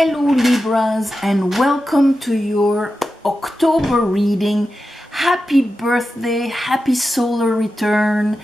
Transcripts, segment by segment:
Hello Libras and welcome to your October reading. Happy birthday, happy solar return.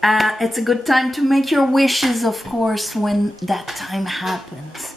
Uh, it's a good time to make your wishes, of course, when that time happens.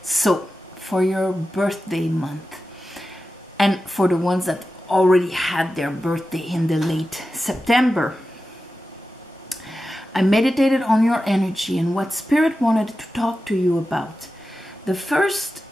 So, for your birthday month, and for the ones that already had their birthday in the late September, I meditated on your energy and what Spirit wanted to talk to you about. The first,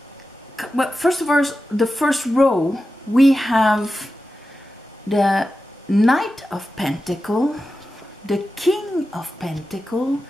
well, first of all, the first row, we have the Knight of Pentacle, the King of Pentacle,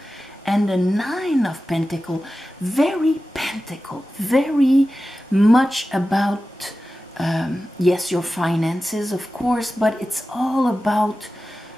and the Nine of Pentacle. Very pentacle, very much about, um, yes, your finances, of course, but it's all about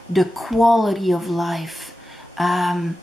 the quality of life, um,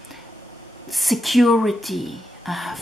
security, uh,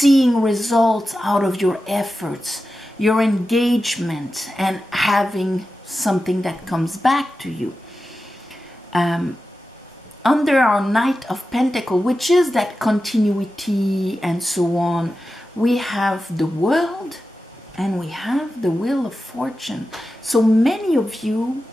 seeing results out of your efforts, your engagement, and having something that comes back to you. Um, under our Knight of Pentacle, which is that continuity and so on, we have the world and we have the Wheel of Fortune. So many of you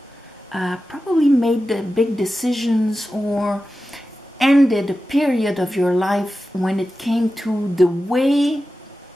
uh, probably made the big decisions or ended a period of your life when it came to the way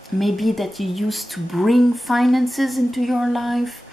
maybe that you used to bring finances into your life.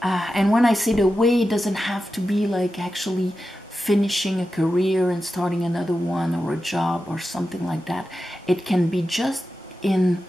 Uh, and when I say the way, it doesn't have to be like actually finishing a career and starting another one or a job or something like that. It can be just in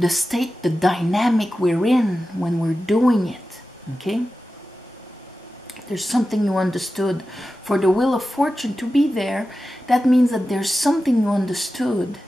the state, the dynamic we're in when we're doing it. Okay? There's something you understood. For the wheel of fortune to be there, that means that there's something you understood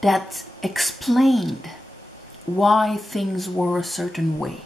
that explained why things were a certain way.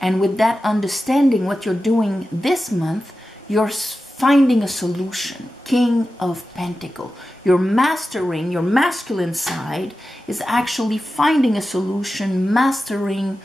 And with that understanding, what you're doing this month, you're finding a solution. King of Pentacle. You're mastering, your masculine side is actually finding a solution, mastering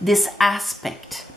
this aspect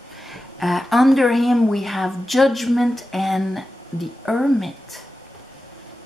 uh, under him we have judgment and the hermit.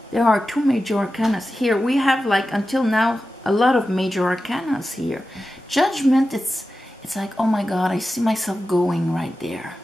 There are two major arcanas here. We have like until now a lot of major arcanas here. Judgment, it's it's like oh my God, I see myself going right there.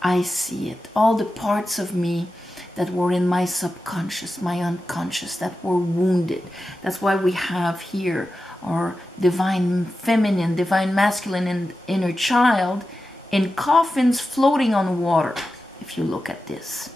I see it. All the parts of me that were in my subconscious, my unconscious, that were wounded. That's why we have here our divine feminine, divine masculine, and inner child in coffins floating on water, if you look at this.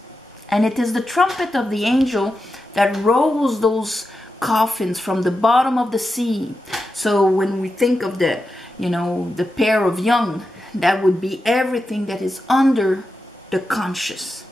And it is the trumpet of the angel that rolls those coffins from the bottom of the sea. So when we think of the, you know, the pair of young, that would be everything that is under the conscious.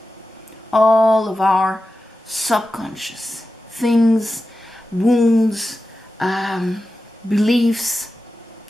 All of our subconscious things, wounds, um, beliefs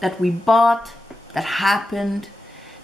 that we bought, that happened,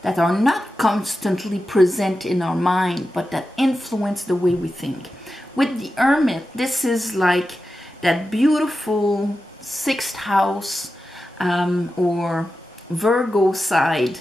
that are not constantly present in our mind, but that influence the way we think. With the Hermit, this is like that beautiful sixth house um, or Virgo side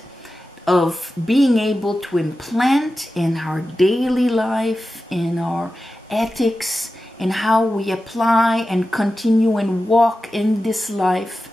of being able to implant in our daily life, in our ethics, in how we apply and continue and walk in this life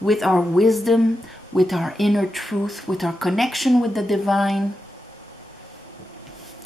with our wisdom, with our inner truth, with our connection with the divine.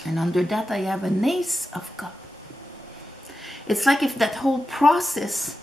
And under that, I have an ace of cup. It's like if that whole process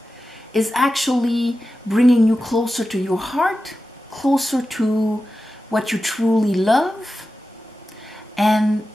is actually bringing you closer to your heart, closer to what you truly love, and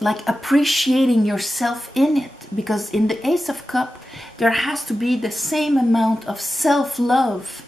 like appreciating yourself in it. Because in the Ace of Cup, there has to be the same amount of self love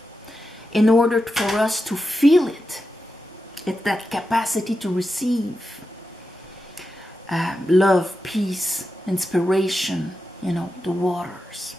in order for us to feel it. It's that capacity to receive uh, love, peace, inspiration, you know, the waters.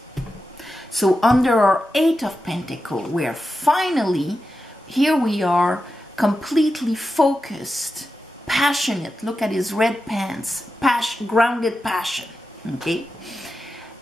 So under our Eight of Pentacle, we're finally, here we are, completely focused, passionate. Look at his red pants, passion, grounded passion, okay?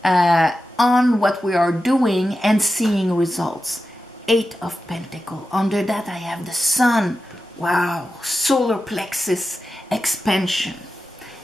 Uh, on what we are doing and seeing results. Eight of Pentacle. Under that I have the Sun. Wow, solar plexus expansion.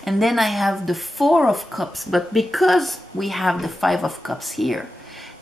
And then I have the Four of Cups, but because we have the Five of Cups here,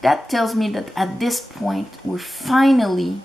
that tells me that at this point we're finally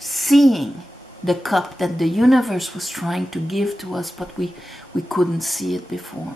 seeing the cup that the universe was trying to give to us, but we, we couldn't see it before.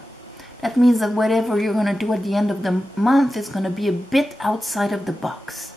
That means that whatever you're going to do at the end of the month is going to be a bit outside of the box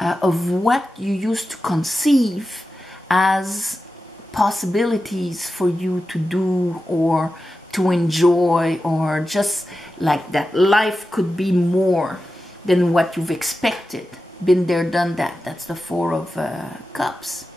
uh, of what you used to conceive as possibilities for you to do or to enjoy, or just like that life could be more than what you've expected. Been there, done that. That's the Four of uh, Cups.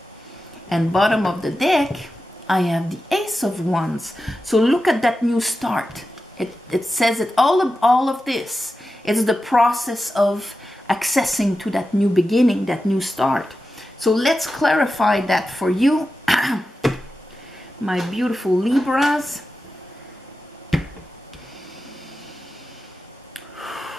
And bottom of the deck, I have the Ace of Wands. So look at that new start. It, it says it all of all of this. It's the process of accessing to that new beginning, that new start. So let's clarify that for you, my beautiful Libras.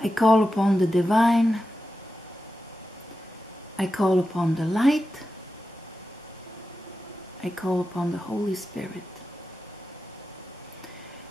I call upon the divine. I call upon the light. I call upon the Holy Spirit.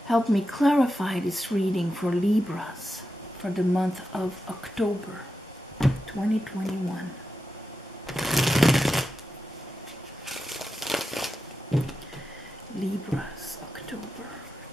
Help me clarify this reading for Libras for the month of October 2021. Libras, October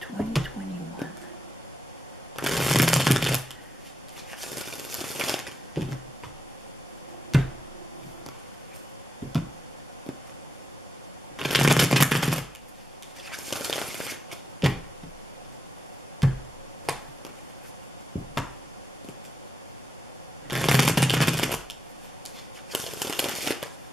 2021.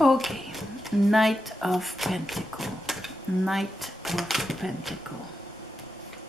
Okay, Knight of Pentacle. Knight of Pentacle.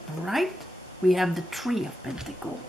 All right, we have the Three of Pentacle.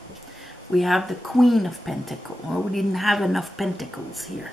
We have the Queen of Pentacle. Well, we didn't have enough pentacles here.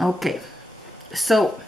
Okay, so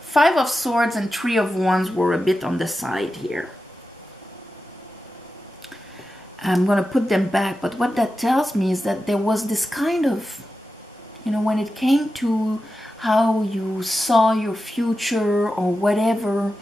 Five of Swords and Three of Wands were a bit on the side here. I'm going to put them back, but what that tells me is that there was this kind of you know, when it came to how you saw your future or whatever,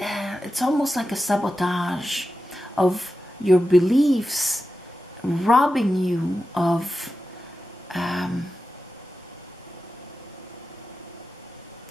uh, it's almost like a sabotage of your beliefs, robbing you of. Um,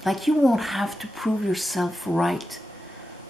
like you won't have to prove yourself right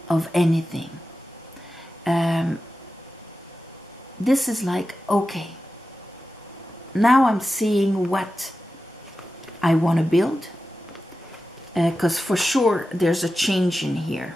of anything. Um, this is like, okay, now I'm seeing what I want to build because uh, for sure there's a change in here.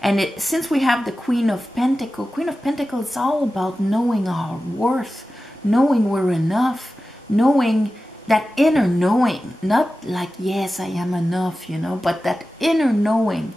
And it, since we have the Queen of Pentacle, Queen of Pentacle is all about knowing our worth, knowing we're enough, knowing that inner knowing, not like, yes, I am enough, you know, but that inner knowing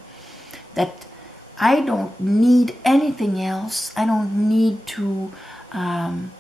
that I don't need anything else. I don't need to um,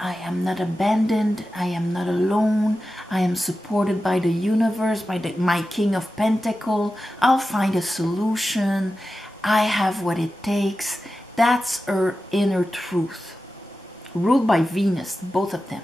I am not abandoned. I am not alone. I am supported by the universe, by the, my King of Pentacle. I'll find a solution. I have what it takes. That's her inner truth. Ruled by Venus, both of them.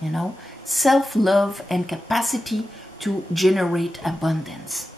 You know, self love and capacity to generate abundance.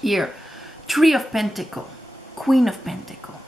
Here, Three of Pentacle, Queen of Pentacle.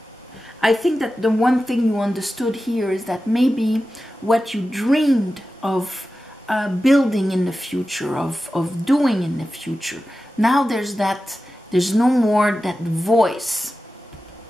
I think that the one thing you understood here is that maybe what you dreamed of uh, building in the future, of, of doing in the future, now there's that, there's no more that voice.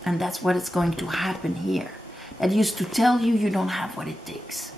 And that's what is going to happen here. That used to tell you you don't have what it takes.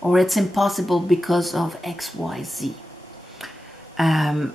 Or it's impossible because of X, Y, Z. Um,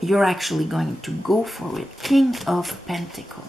you're actually going to go for it. King of Pentacle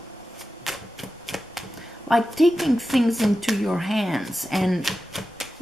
like taking things into your hands and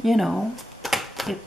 you know it,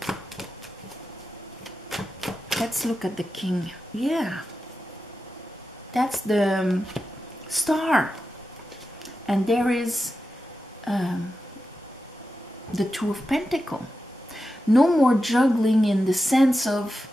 let's look at the king. Yeah. That's the um, star. And there is um, the two of pentacle no more juggling in the sense of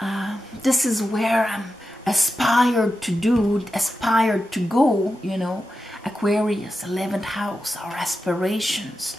uh, this is where i'm aspired to do aspired to go you know Aquarius, 11th house, our aspirations.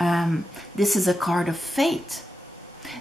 Um, this is a card of fate.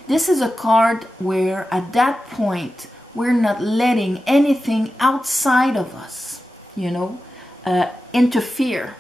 This is a card where at that point we're not letting anything outside of us, you know, uh, interfere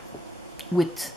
with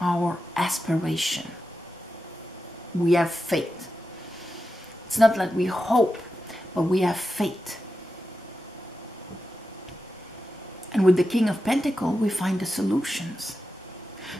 our aspiration. We have faith. It's not like we hope, but we have faith. And with the King of Pentacles, we find the solutions.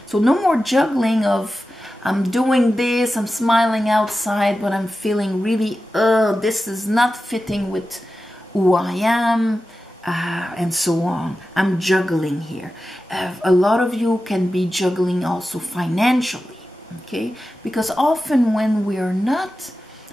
So no more juggling of I'm doing this, I'm smiling outside, but I'm feeling really, uh, this is not fitting with who I am, uh, and so on. I'm juggling here. Uh, a lot of you can be juggling also financially, okay? Because often when we are not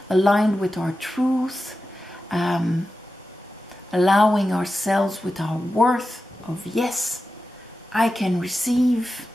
aligned with our truth, um, allowing ourselves with our worth of yes, I can receive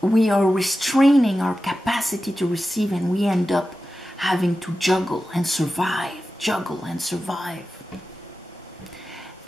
we are restraining our capacity to receive and we end up having to juggle and survive, juggle and survive.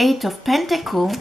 Eight of Pentacle,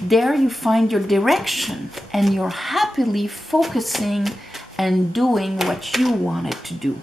there you find your direction and you're happily focusing and doing what you wanted to do.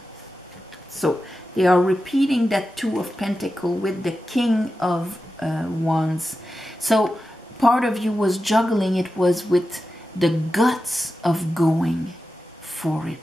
So they are repeating that Two of Pentacle with the King of uh, Wands. So part of you was juggling it was with the guts of going for it.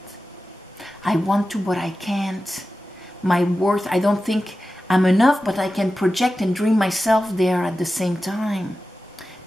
I want to, but I can't. My worth, I don't think I'm enough, but I can project and dream myself there at the same time.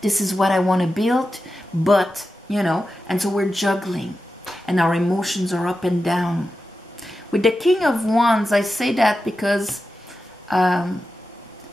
This is what I want to build, but, you know, and so we're juggling and our emotions are up and down. With the King of Wands, I say that because um,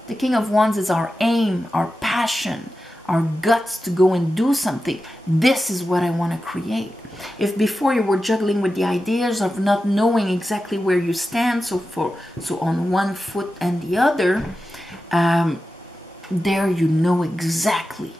the King of Wands is our aim, our passion, our guts to go and do something. This is what I want to create. If before you were juggling with the ideas of not knowing exactly where you stand, so for so on one foot and the other, um, there you know exactly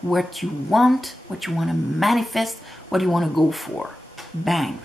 what you want, what you want to manifest, what you want to go for. Bang.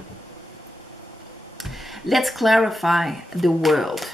Let's clarify the world.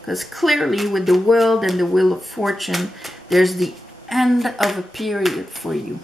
Because clearly, with the world and the wheel of fortune, there's the end of a period for you.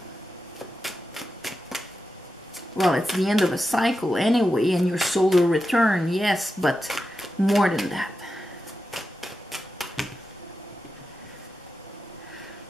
Well, it's the end of a cycle anyway, and your solar return, yes, but more than that.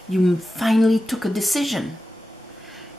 You finally took a decision.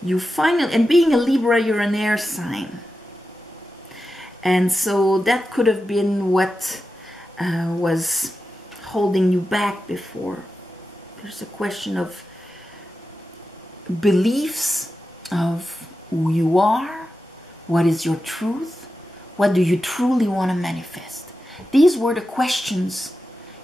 You finally, and being a Libra, you're an air sign. And so that could have been what uh, was holding you back before. There's a question of beliefs of who you are, what is your truth, what do you truly want to manifest. These were the questions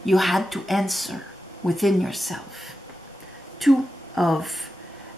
you had to answer within yourself. Two of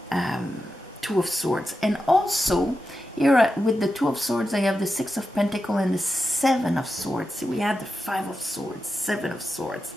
um, two of swords, and also here with the two of swords, I have the six of pentacle and the seven of swords. See, we had the five of swords, seven of swords.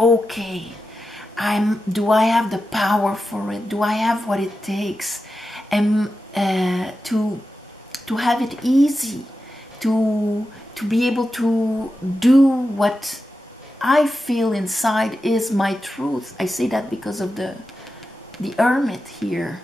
Okay, I'm do I have the power for it? Do I have what it takes? And uh, to to have it easy, to to be able to do what I feel inside is my truth. I say that because of the the hermit here.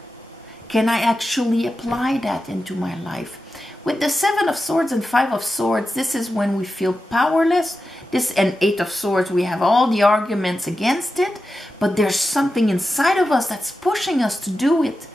Can I actually apply that into my life? With the Seven of Swords and Five of Swords, this is when we feel powerless. This and Eight of Swords, we have all the arguments against it, but there's something inside of us that's pushing us to do it.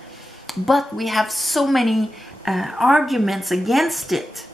But we have so many uh, arguments against it.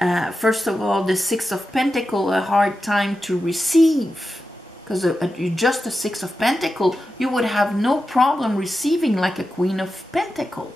Uh, first of all, the Six of Pentacle, a hard time to receive. Because just a Six of Pentacle, you would have no problem receiving like a Queen of Pentacle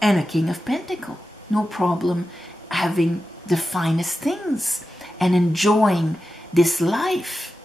and a King of Pentacle no problem having the finest things and enjoying this life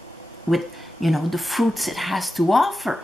with you know the fruits it has to offer.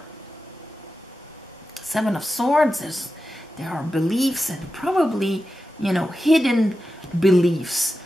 Seven of swords is there are beliefs and probably you know hidden beliefs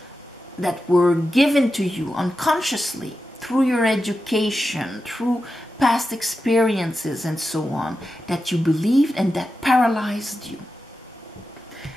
that were given to you unconsciously through your education through past experiences and so on that you believed and that paralyzed you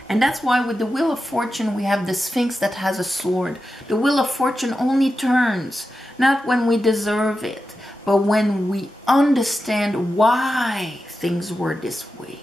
and that's why with the Wheel of Fortune, we have the Sphinx that has a sword. The Wheel of Fortune only turns, not when we deserve it, but when we understand why things were this way.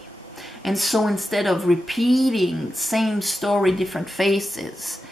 And so instead of repeating same story, different faces,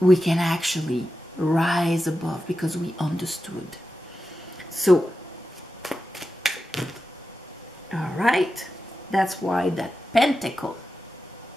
we can actually rise above because we understood. So, all right, that's why that pentacle,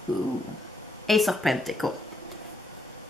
ooh, ace of pentacle.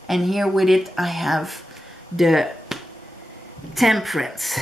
And here with it, I have the temperance.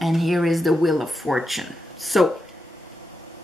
And here is the wheel of fortune. So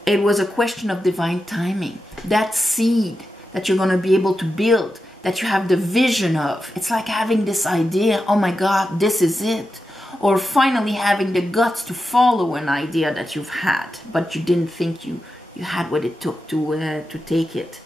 it was a question of divine timing. That seed that you're going to be able to build, that you have the vision of. It's like having this idea, oh my God, this is it. Or finally having the guts to follow an idea that you've had, but you didn't think you, you had what it took to, uh, to take it.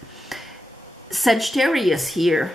Sagittarius here,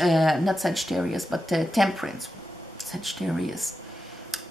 uh, not Sagittarius, but uh, Temperance, Sagittarius.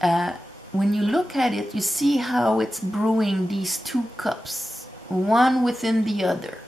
Uh, when you look at it, you see how it's brewing these two cups, one within the other.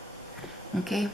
Okay?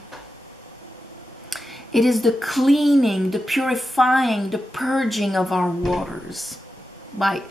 It is the cleaning, the purifying, the purging of our waters by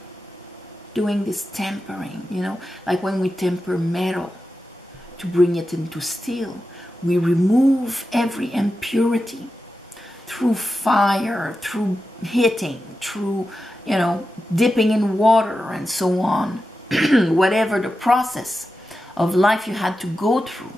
doing this tempering, you know, like when we temper metal to bring it into steel, we remove every impurity through fire, through hitting, through, you know, dipping in water and so on. Whatever the process of life you had to go through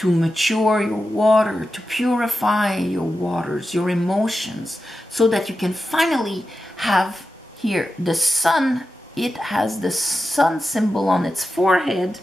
to mature your water, to purify your waters, your emotions, so that you can finally have here the sun. It has the sun symbol on its forehead.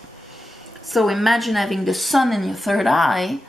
So imagine having the sun in your third eye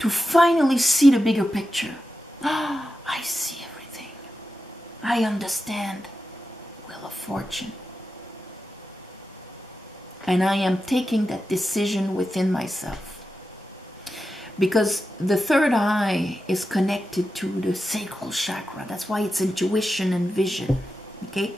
to finally see the bigger picture. Ah, I see everything. I understand. Wheel of Fortune. And I am taking that decision within myself. Because the third eye is connected to the sacral chakra. That's why it's intuition and vision. Okay?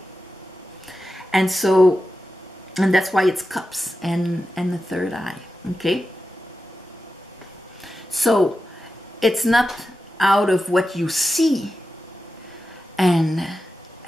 And so, and that's why it's cups and, and the third eye. Okay? So, it's not out of what you see and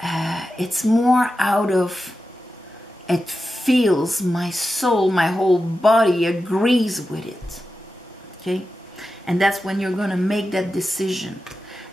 uh, it's more out of it feels my soul my whole body agrees with it okay and that's when you're going to make that decision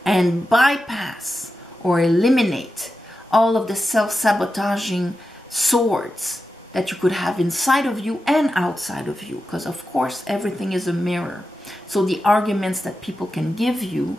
and bypass or eliminate all of the self-sabotaging swords that you could have inside of you and outside of you because of course everything is a mirror so the arguments that people can give you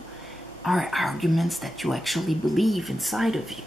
are arguments that you actually believe inside of you.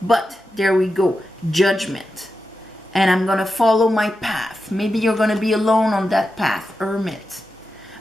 But there we go, judgment. And I'm going to follow my path. Maybe you're going to be alone on that path, hermit.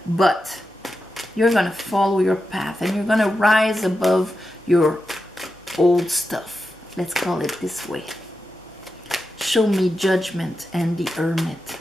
But you're going to follow your path and you're going to rise above your old stuff. Let's call it this way. Show me judgment and the hermit.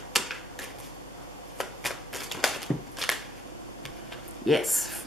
Yes.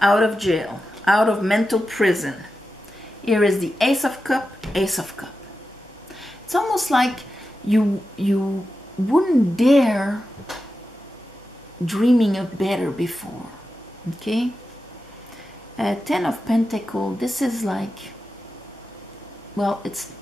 Out of jail, out of mental prison. Here is the Ace of Cup, Ace of Cup. It's almost like you you wouldn't dare dreaming of better before. Okay? Uh, Ten of Pentacle, this is like, well, it's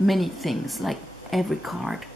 many things, like every card.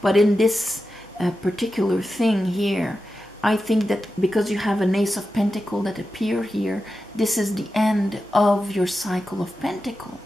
But in this uh, particular thing here, I think that because you have an Ace of Pentacle that appear here, this is the end of your cycle of Pentacle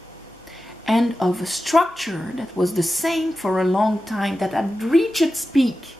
and of a structure that was the same for a long time that had reached its peak.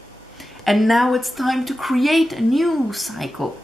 And now it's time to create a new cycle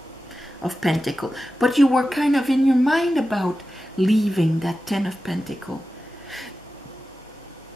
of Pentacle. But you were kind of in your mind about leaving that Ten of Pentacle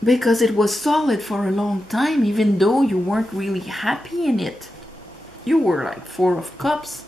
because it was solid for a long time, even though you weren't really happy in it. You were like four of cups.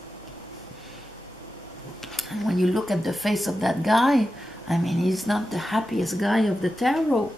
And when you look at the face of that guy i mean he's not the happiest guy of the tarot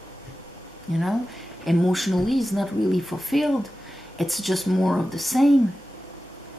you know? Emotionally he's not really fulfilled. It's just more of the same.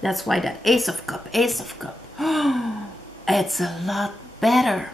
That's why that ace of cup ace of cup it's a lot better.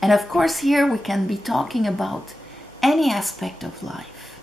And of course here we can be talking about any aspect of life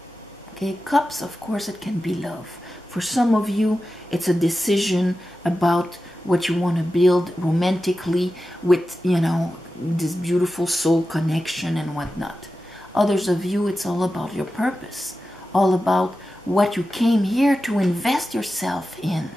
okay cups of course it can be love for some of you, it's a decision about what you want to build romantically with, you know, this beautiful soul connection and whatnot. Others of you, it's all about your purpose, all about what you came here to invest yourself in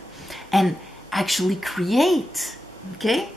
and actually create. Okay?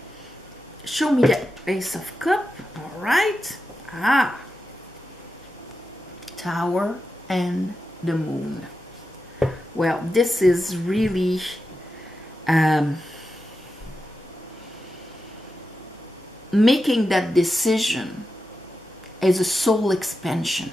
Show me the Ace of Cup. All right. Ah. Tower and the moon. Well, this is really um, making that decision as a soul expansion.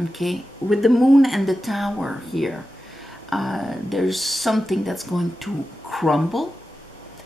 Okay, with the moon and the tower here, uh, there's something that's going to crumble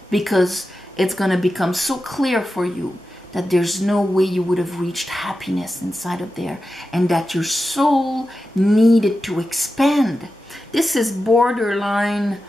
because it's going to become so clear for you that there's no way you would have reached happiness inside of there and that your soul needed to expand. This is borderline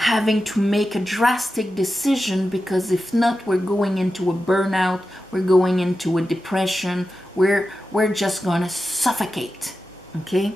having to make a drastic decision because if not we're going into a burnout we're going into a depression we're we're just to suffocate okay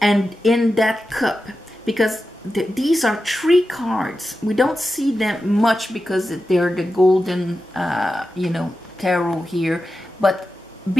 and in that cup because th these are three cards we don't see them much because they're the golden uh, you know tarot here but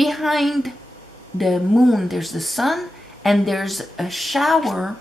behind the moon there's the sun and there's a shower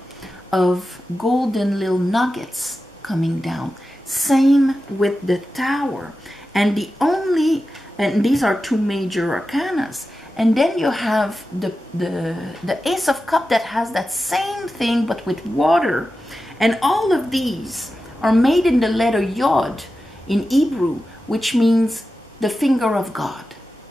of golden little nuggets coming down. Same with the tower. And the only, and these are two major arcanas. And then you have the, the, the Ace of Cup that has that same thing but with water. And all of these are made in the letter Yod in Hebrew, which means the finger of God.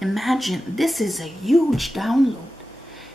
Imagine, this is a huge download.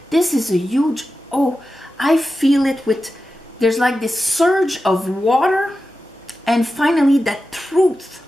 This is a huge oh, I feel it with, there's like this surge of water. And finally, that truth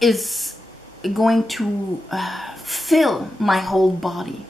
is going to uh, fill my whole body.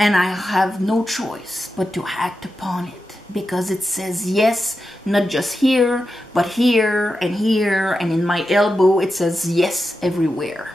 And I have no choice but to act upon it because it says yes, not just here, but here and here and in my elbow. It says yes everywhere.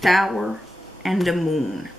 Tower and the moon.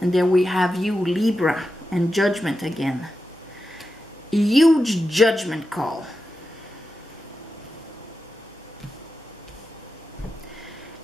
And there we have you, Libra, and judgment again. Huge judgment call.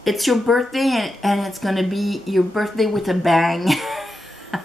It's your birthday and it's going to be your birthday with a bang.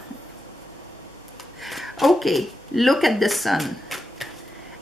okay, look at the sun.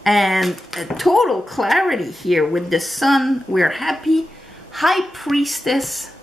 And total clarity here with the sun. We're happy. High Priestess.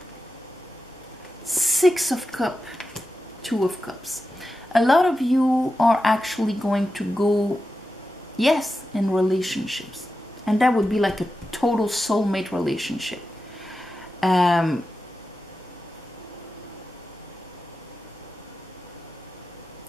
Six of Cup. Two of Cups. A lot of you are actually going to go, yes, in relationships. And that would be like a total soulmate relationship. Um,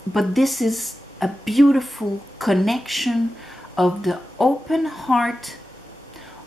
but this is a beautiful connection of the open heart,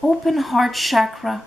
open heart chakra,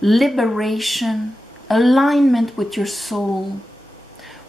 liberation, alignment with your soul,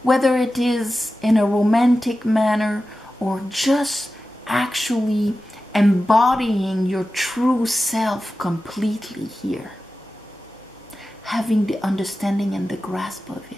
whether it is in a romantic manner or just actually embodying your true self completely here. Having the understanding and the grasp of it.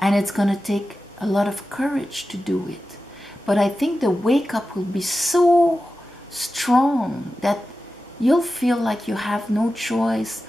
And it's going to take a lot of courage to do it. But I think the wake up will be so strong that you'll feel like you have no choice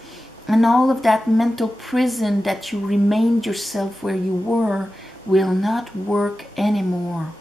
and all of that mental prison that you remained yourself where you were will not work anymore.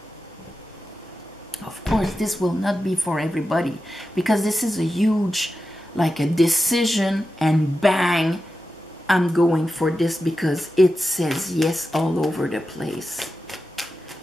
Of course, this will not be for everybody because this is a huge, like a decision and bang, I'm going for this because it says yes all over the place.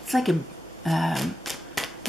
It's like a um,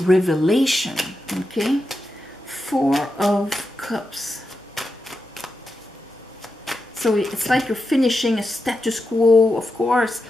revelation, okay? Four of Cups. So it's like you're finishing a status quo, of course.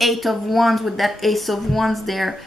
Eight of Wands with that Ace of Wands there.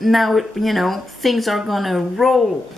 Now, you know, things are going to roll.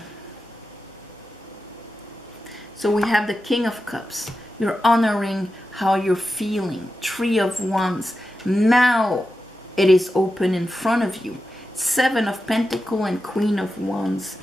So we have the King of Cups. You're honoring how you're feeling. Three of Wands. Now it is open in front of you. Seven of Pentacle and Queen of Wands.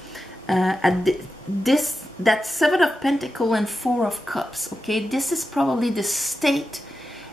Uh, at this that seven of pentacle and four of cups okay this is probably the state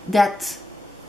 that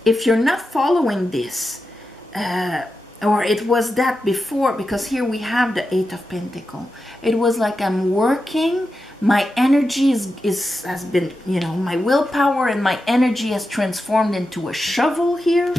if you're not following this uh, or it was that before because here we have the eight of pentacle it was like i'm working my energy is, is has been you know my willpower and my energy has transformed into a shovel here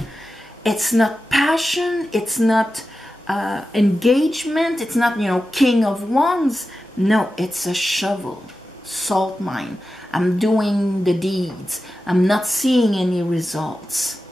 it's not passion it's not uh, engagement. It's not, you know, king of wands. No, it's a shovel, salt mine. I'm doing the deeds. I'm not seeing any results.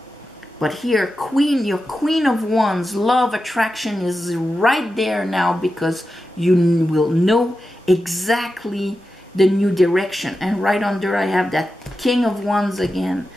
But here, Queen, your Queen of Wands, love attraction is right there now because you will know exactly the new direction. And right under, I have that King of Wands again.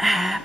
Uh,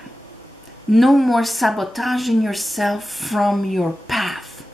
no more sabotaging yourself from your path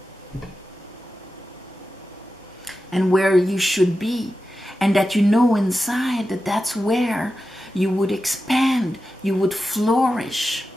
and where you should be. And that you know inside that that's where you would expand, you would flourish.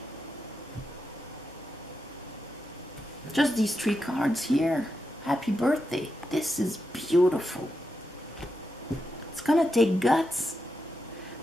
Just these three cards here. Happy birthday. This is beautiful. It's gonna take guts,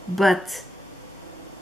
but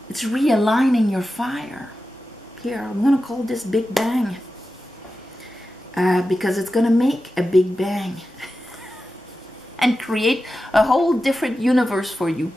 it's realigning your fire. Here, I'm gonna call this Big Bang uh, because it's gonna make a big bang and create a whole different universe for you.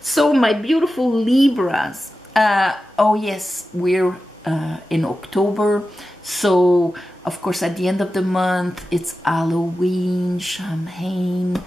So, my beautiful Libras, uh, oh yes, we're uh, in October. So, of course, at the end of the month, it's Halloween, Samhain.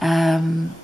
Um,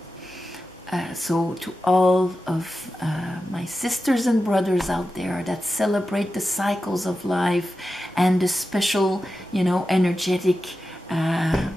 uh, so, to all of uh, my sisters and brothers out there that celebrate the cycles of life and the special, you know, energetic uh,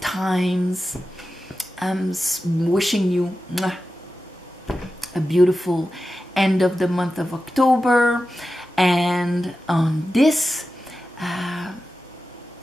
times, I'm wishing you a beautiful end of the month of October. And on this, uh,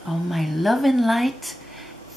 on my love and light,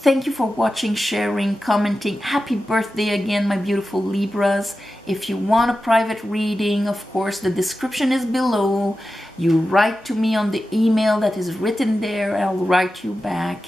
Thank you for watching, sharing, commenting. Happy birthday again, my beautiful Libras. If you want a private reading, of course, the description is below. You write to me on the email that is written there. I'll write you back.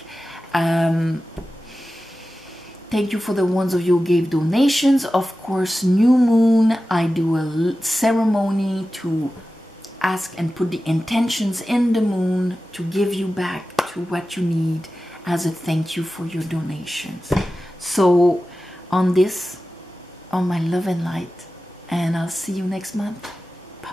Um, thank you for the ones of you who gave donations. Of course, new moon, I do a ceremony to ask and put the intentions in the moon to give you back to what you need as a thank you for your donations. So, on this, on my love and light, and I'll see you next month.